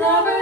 Lover.